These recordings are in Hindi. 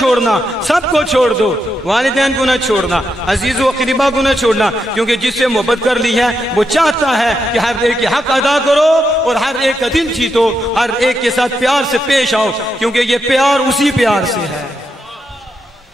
छोड़ना। सबको छोड़ दो। वालदेन को ना छोड़ना। अज़ीज़ व करीबा को ना छोड़ना। क्योंकि जिससे मोहब्बत कर ली है, वो चाहता है कि हर एक के हक अदा करो और हर एक का दिल जीतो, हर एक के साथ प्यार से पेश आओ, क्योंकि ये प्यार उसी प्यार से है।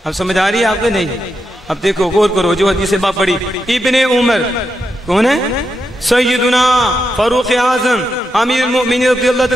अब समझ आ रही है आपको? नहीं। अब देखो, गौर करो, जो हदीस बाप पड़ी इबन उमर। कौन है? सैदुना फारूक आज़म। अमीर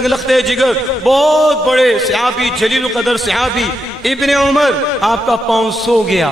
लखते जिगर। बहुत बड़े सहाबी, जलील कदर सहाबी। इबन उमर आपका पाँव सो गया।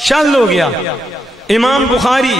शल हो गया। इमाम बुखारी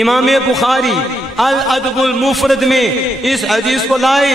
इमाम बुखारी अल अदबुल मुफरद में इस हदीस को लाए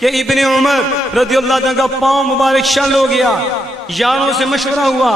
कि इबन उमर रदी का पाँव मुबारक शल हो गया। यारों से मशवरा हुआ।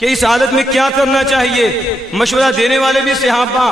कि इस हालत में क्या करना चाहिए? मशवरा देने वाले भी सिहाबा।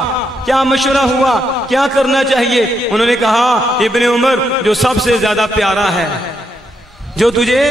क्या मशवरा हुआ? क्या करना चाहिए? उन्होंने कहा, इबन उमर, जो सबसे ज़्यादा प्यारा है, जो तुझे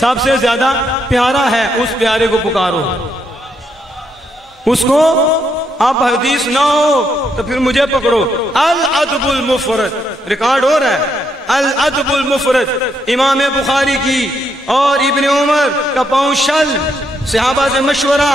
सबसे ज़्यादा प्यारा है, उस प्यारे को पुकारो। उसको आप हदीस ना हो तो फिर मुझे पकड़ो। अल अदबुल मुफरत रिकॉर्ड हो रहा है। अल अदबुल मुफरत इमाम बुखारी की और इबन उमर का पौशल सिहाबा से मशवरा।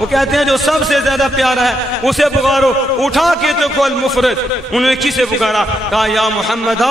वो कहते हैं, जो सबसे ज़्यादा प्यारा है, उसे पुकारो। उठा के तो खोल मुफरत उन्होंने किसे पुकारा? कहा, या मोहम्मद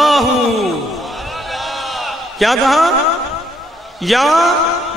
क्या कहा? या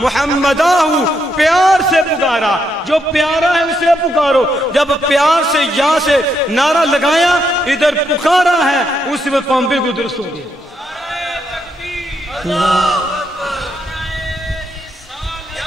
मोहम्मदाहू प्यार से पुकारा। जो प्यारा है, उसे पुकारो। जब प्यार से या से नारा लगाया, इधर पुकारा है, उस वक्त को दुरुस्त हो। गया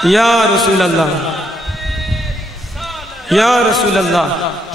या रसूल अल्लाह या रसूल अल्लाह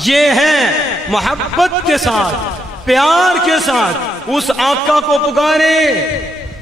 ये है मोहब्बत के साथ, प्यार के साथ, उस आका को पुकारे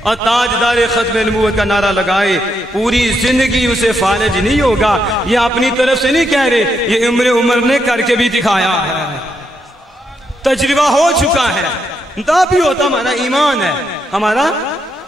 और ताजदार खत्म का नारा लगाए। पूरी ज़िंदगी उसे फालज नहीं होगा। ये अपनी तरफ़ से नहीं कह रहे, ये उम्र उम्र ने करके भी दिखाया है। तजर्बा हो चुका है। दा भी होता हमारा ईमान है। हमारा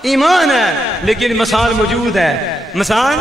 ईमान है, लेकिन मसाल मौजूद है। मसाल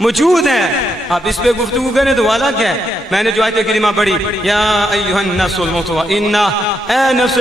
मौजूद है। आप इस पे गुफ्तु करें तो वाला क्या है? मैंने जो आयत करीमा पढ़ी, या इन्ना ए नफ्स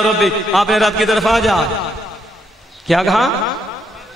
रब्बिक आपने रब की तरफ़ आ जा। क्या कहा?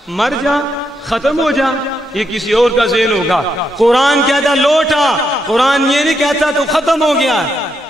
मर जा, खत्म हो जा, ये किसी और का जेल होगा। कुरान कहता, लौटा। कुरान ये नहीं कहता तो खत्म हो गया।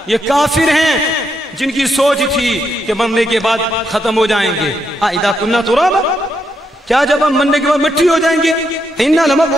ये काफिर हैं, जिनकी सोच थी कि मरने के बाद खत्म हो जाएँगे। आइदा कुन्ना तुराबा। क्या जब हम मरने के बाद मिट्टी हो जाएँगे? इन्ना लमक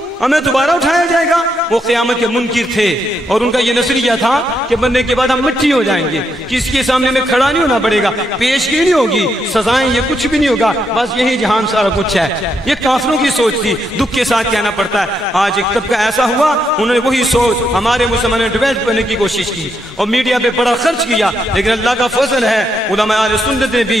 हमें दोबारा उठाया जाएगा। वो क्यामत के मुनकिर थे और उनका ये नज़रिया था कि मरने के बाद हम मिट्टी हो जाएँगे। किसके सामने में खड़ा नहीं होना पड़ेगा। पेश की नहीं होगी। सजाएँ, ये कुछ भी नहीं होगा। बस यही जहान सारा कुछ है। ये काफरों की सोच थी। दुख के साथ कहना पड़ता है। आज एक तबका ऐसा हुआ, उन्होंने वही सोच हमारे मुसलमान डिवेल्प करने की कोशिश की और मीडिया पे बड़ा खर्च किया। लेकिन अल्लाह का फजल है। उलमा ने भी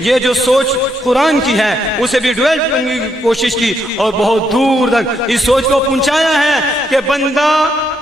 ये जो सोच कुरान की है, उसे भी डिवेल्प करने की कोशिश की और बहुत दूर तक इस सोच को पहुँचाया है कि बंदा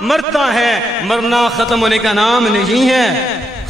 मरता है। मरना खत्म होने का नाम नहीं है।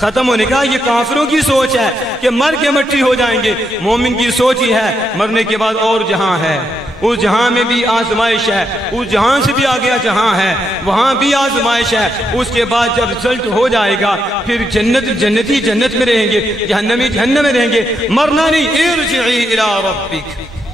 खत्म होने का ये काफिरों की सोच है कि मर के मट्टी हो जाएँगे। मोमिन की सोच ही है, मरने के बाद और जहाँ है। उस जहाँ में भी आजमाइश है, उस जहाँ से भी आ गया जहाँ है, वहाँ भी आजमाइश है। उसके बाद जब रिज़ल्ट हो जाएगा, फिर जन्नत, जन्नती जन्नत में रहेंगे, जहन्नमी जहन्नम में रहेंगे। मरना नहीं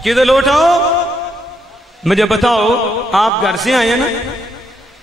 किधर लौटाओ मुझे बताओ, आप घर से आए ना?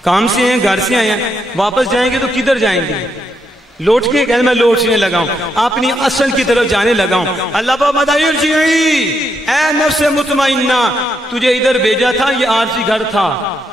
काम से हैं, घर से आए हैं वापस जाएँगे तो किधर जाएँगे? लौट के कहने मैं लौटने लगाऊँ अपनी असल की तरफ़ जाने लगाऊँ अल्लाह मदायर जी ए से मुतमाइना तुझे इधर भेजा था, ये आरसी घर था।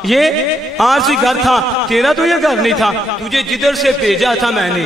ये आरसी घर था, तेरा तो ये घर नहीं था, तुझे जिधर से भेजा था मैंने,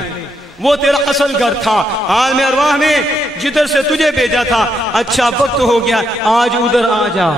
वो तेरा असल घर था। आज में अरवाह में जिधर से तुझे भेजा था अच्छा वक्त हो गया, आज उधर आ जा।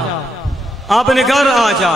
अपने घर आ जा।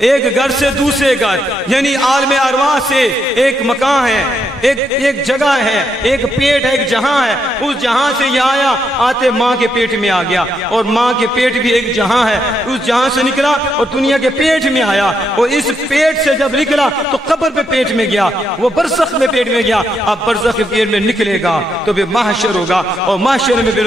एक घर से दूसरे घर, यानी आलम अरवा से एक मकान है, एक एक जगह है, एक पेट है, एक जहाँ है। उस जहाँ से ये आया, आते माँ के पेट में आ गया। और माँ के पेट भी एक जहाँ है। उस जहाँ से निकला और दुनिया के पेट में आया। और इस पेट से जब निकला तो कब्र पे पेट में गया, वो बरसख में पेट में गया। अब बरसख पेट में निकलेगा तो फिर माहशर होगा। और माहशर में फिर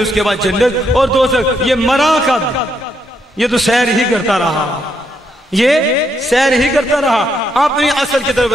उसके बाद जन्नत। और दोस्त, ये मरा कब? ये तो सैर ही करता रहा। ये सैर ही करता रहा। अपनी असल की तरफ़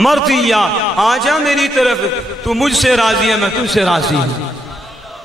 मर्दिया, आजा मेरी तरफ़। तू मुझसे राज़ी है, मैं तुझसे राज़ी हूँ।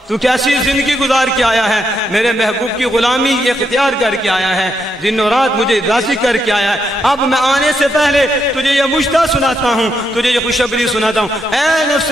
तू कैसी ज़िंदगी गुजार के आया है? मेरे महबूब की गुलामी इख्तियार करके आया है। दिन रात मुझे राज़ी करके आया है। अब मैं आने से पहले तुझे ये मुश्ता सुनाता हूँ, तुझे ये खुशबरी सुनाता हूँ। ए नफ्स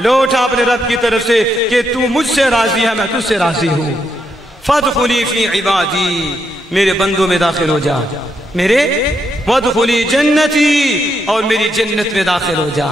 लौटा अपने रब की तरफ़ से कि तू मुझसे राज़ी है, मैं तुझसे राज़ी हूँ। फत खुली फ़ी इबादी, मेरे बंदों में दाखिल हो जा। मेरे वद खुली जन्नती, और मेरी जन्नत में दाखिल हो जा।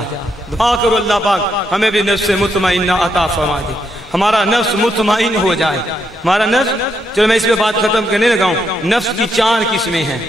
दुआ करो अल्लाह पाक, हमें भी नफ्स मुतमइन्ना अता फरमा दे हमारा नफ्स मुतमइन हो जाए। हमारा नफ्स, चलो मैं इसमें बात खत्म करने लगा हूँ। नफ्स की चार किस्में हैं।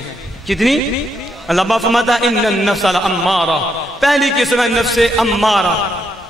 कितनी? अल्लाह फरमाता इन नफ्स अम्मारा। पहली किस्म है नफ्स अम्मारा।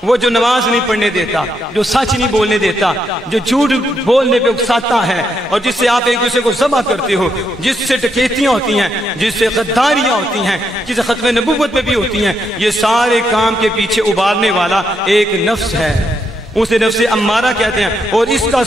वो जो नमाज़ नहीं पढ़ने देता, जो सच नहीं बोलने देता, जो झूठ बोलने पे उकसाता है, और जिससे आप एक दूसरे को जबा करते हो, जिससे डकैतियाँ होती हैं, जिससे गद्दारियाँ होती हैं जिससे खत्म नबूवत में भी होती हैं, ये सारे काम के पीछे उबारने वाला एक नफ्स है। उसे नफ्स अम्मारा कहते हैं, और इसका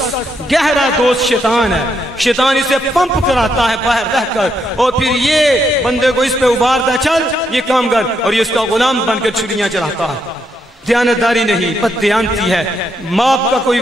गहरा दोस्त शैतान है। शैतान इसे पंप कराता है बाहर रहकर, और फिर ये बंदे को इस पे उबारता, चल, ये काम कर, और ये उसका गुलाम बनकर छुरियाँ चलाता है। दयानतदारी नहीं बदयांती है। माप का कोई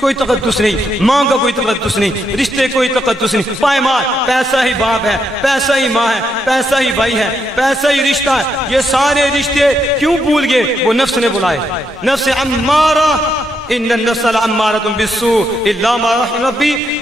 कोई तकदस नहीं माँ का कोई तकदस नहीं, रिश्ते कोई तकदस नहीं। पाए माँ पैसा ही बाप है, पैसा ही माँ है, पैसा ही भाई है, पैसा ही रिश्ता है। ये सारे रिश्ते क्यों भूल गए? वो नफ्स ने बुलाए। नफ्स अम्मारा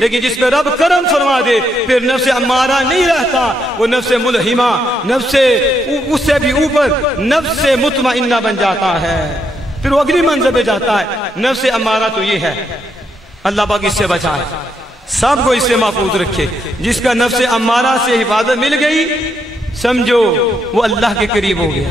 लेकिन जिस पे रब करम फरमा दे, फिर नफ्स अम्मारा नहीं रहता, वो नफ्स मुलहिमा, नफ्स उससे भी ऊपर, नफ्स मुतमइन्ना बन जाता है। फिर वो अगली मंजिल पे जाता है, नफ्स अम्मारा तो ये है, अल्लाह पाक इससे बचाए। सबको इससे महफूज रखे। जिसका नफ्स अम्मारा से हिफाजत मिल गई, समझो, वो अल्लाह के करीब हो गया।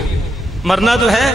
मरना तो है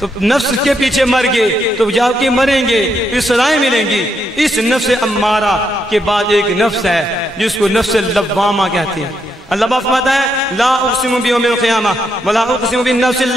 तो नफ्स के पीछे मर गए तो जाके मरेंगे फिर सदाएँ मिलेंगी। इस नफ्स अम्मारा के बाद एक नफ्स है, जिसको नफ्स लवामा कहते हैं। अल्लाह फरमाता है, ला उक़सिमु बियौमिल क़ियामा, वला उक़सिमु बिन नफ्सिल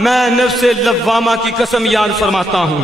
मैं नफ्स लवामा की कसम याद फरमाता हूँ।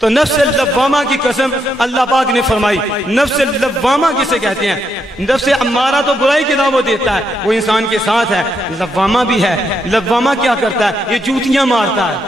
तो नफ्स लव्वामा की कसम अल्लाह पाक ने फरमाई। नफ्स लव्वामा किसे कहते हैं? नफ्स अम्मारा तो बुराई की दावत देता है, वो इंसान के साथ है लव्वामा भी है। लव्वामा क्या करता है? ये जूतियाँ मारता है।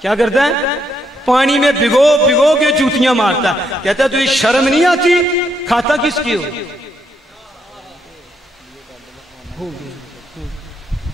क्या करता है? पानी में भिगो भिगो के जूतियाँ मारता है। कहता है, तुझे तो शर्म नहीं आती? खाता किसकी हो?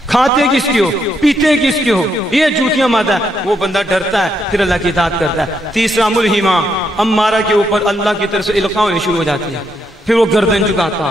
खाते किसकी हो? पीते किसकी हो? ये जूतियाँ माता है वो बंदा डरता है, फिर अल्लाह की इतात करता है। तीसरा मुलहिमा, अम्मारा के ऊपर अल्लाह की तरफ़ से इल्का शुरू हो जाती है। फिर वो गर्दन झुकाता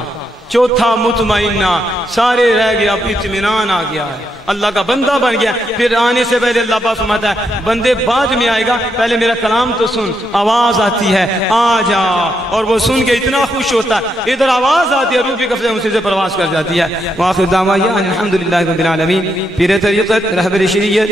चौथा मुतमाइना सारे रह गए अब इतमान आ गया है। अल्लाह का बंदा बन गया, फिर आने से पहले अल्लाह पाक है, बंदे बाद में आएगा, पहले मेरा कलाम तो सुन, आवाज़ आती है, आ जा, और वो सुन के इतना खुश होता है, इधर आवाज़ आती है रूपी कब्जे उसी से प्रवास कर जाती है। वाखिर दावाया अल्हम्दुलिल्लाह पीर तरीक़त, रहबर शरीयत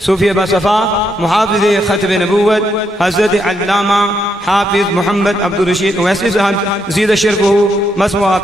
सूफी बसफ़ा, मुहाफ़िज ख़तब नबूवत, हज़रत हाफिज़ मोहम्मद अब्दुल रशीद वैसे साहब जीद शर्फ मसवा